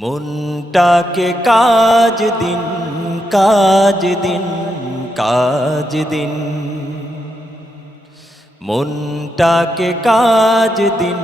মনটাকে কাজ দিন কাজ দিন কাজ দিন। মনটাকে কাজ দিন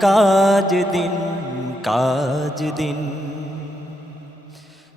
কাজ দিন কাজ দিন।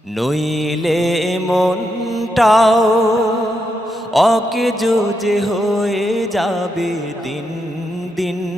নইলে মনটাও অকেজো যে হয়ে যাবে দিন দিন।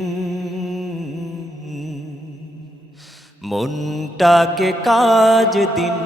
মনটাকে কাজ দিন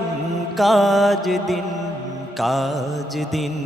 কাজ দিন কাজ দিন।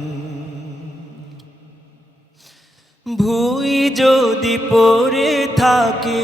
ভুই যদি পড়ে থাকে,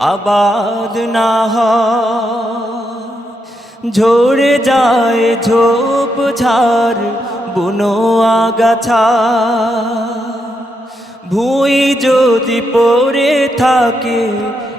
আবাদ না ঝরে যায় ঝোপ ঝাড়, বুনো আগাছা। ভুই যদি পড়ে থাকে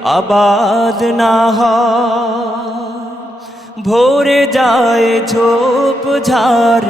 আবাদ না ভোরে যায় ঝোপ ঝাড়,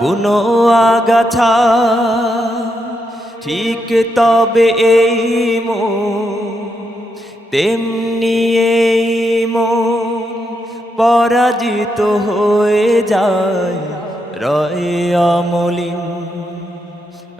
বুনো আগাছা। ঠিক তবে এই মো তেমনি এই মো পরাজিত হয়ে যায়। রয়ে অমলিন,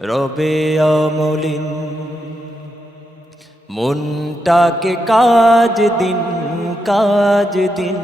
রবে অমলিন। মনটাকে কাজ দিন কাজ দিন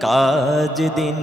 কাজ দিন।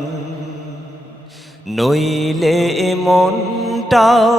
নইলে মনটাও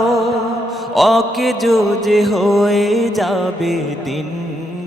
অকেজো যে হয়ে যাবে দিন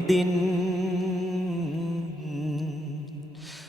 দিন।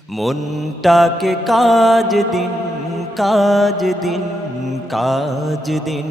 মনটাকে কাজ দিন কাজ দিন কাজ দিন।